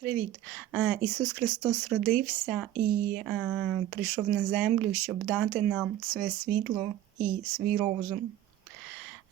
Привіт! Е, Ісус Христос родився і е, прийшов на землю, щоб дати нам своє світло і свій розум.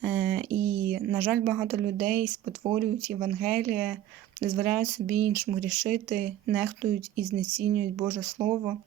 Е, і, на жаль, багато людей спотворюють Євангеліє, дозволяють собі іншим грішити, нехтують і знецінюють Боже Слово.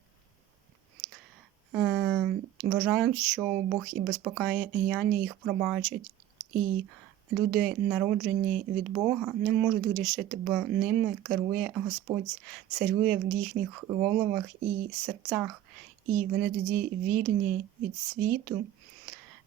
Вважають, що Бог і без покаяння їх пробачить. І люди, народжені від Бога, не можуть грішити, бо ними керує Господь, царює в їхніх головах і серцях. І вони тоді вільні від світу,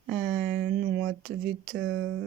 е, ну, от, від е,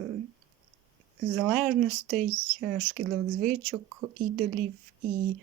залежностей, е, шкідливих звичок, ідолів і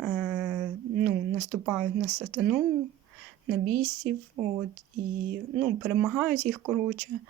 е, ну, наступають на сатану, на бісів, от, і ну, перемагають їх коротше.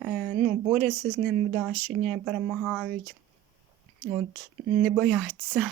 Е, ну, борються з ними да, щодня і перемагають, от, не бояться.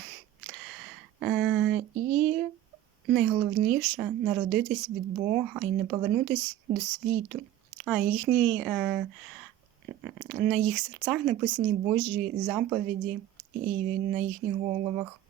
Е, і найголовніше народитись від Бога і не повернутися до світу. А їхні, е, на їх серцях написані Божі заповіді і на їхніх головах.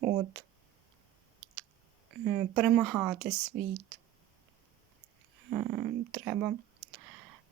От. Перемагати світ. Треба.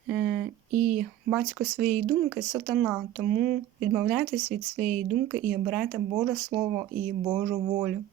Е, і батько своєї думки сатана, тому відмовляйтесь від своєї думки і обирайте Боже Слово і Божу волю.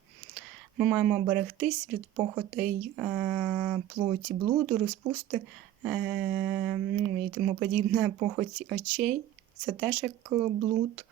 Ми маємо берегтись від похотей е, плоті, блуду, розпусти е, ну, і тому подібне похоті очей. Це теж як блуд.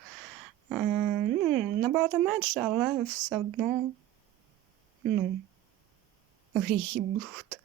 Ну, Набагато менше, але все одно ну, гріх і блуд.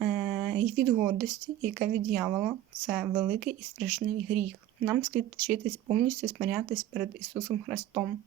Е, і від гордості, яка від дьявола, це великий і страшний гріх. Нам слід вчитись повністю смирятись перед Ісусом Христом.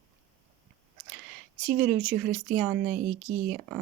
Ці віруючі християни, які е,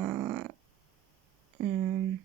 е,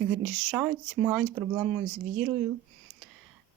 грішать, мають проблему з вірою.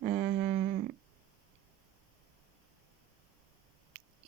Е,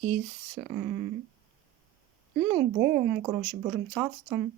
е, ну, Богом, коротше, Божим царством.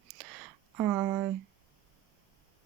Е,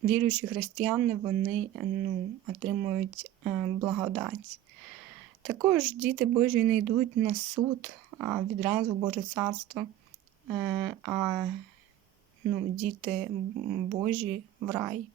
віруючі християни вони ну, отримують е, благодать. Також діти Божі не йдуть на суд, а відразу в Боже царство, е, а ну, діти Божі в рай.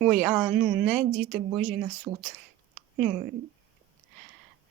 Ой, а ну, не діти Божі на суд. Ну,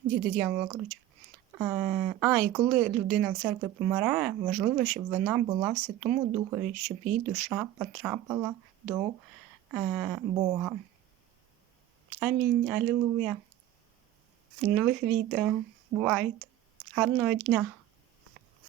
діти дьявола, коротше. А, і коли людина в церкві помирає, важливо, щоб вона була в Святому Духові, щоб її душа потрапила до е, Бога. Амінь. Алілуя. Нових відео. Бувайте. Гарного дня!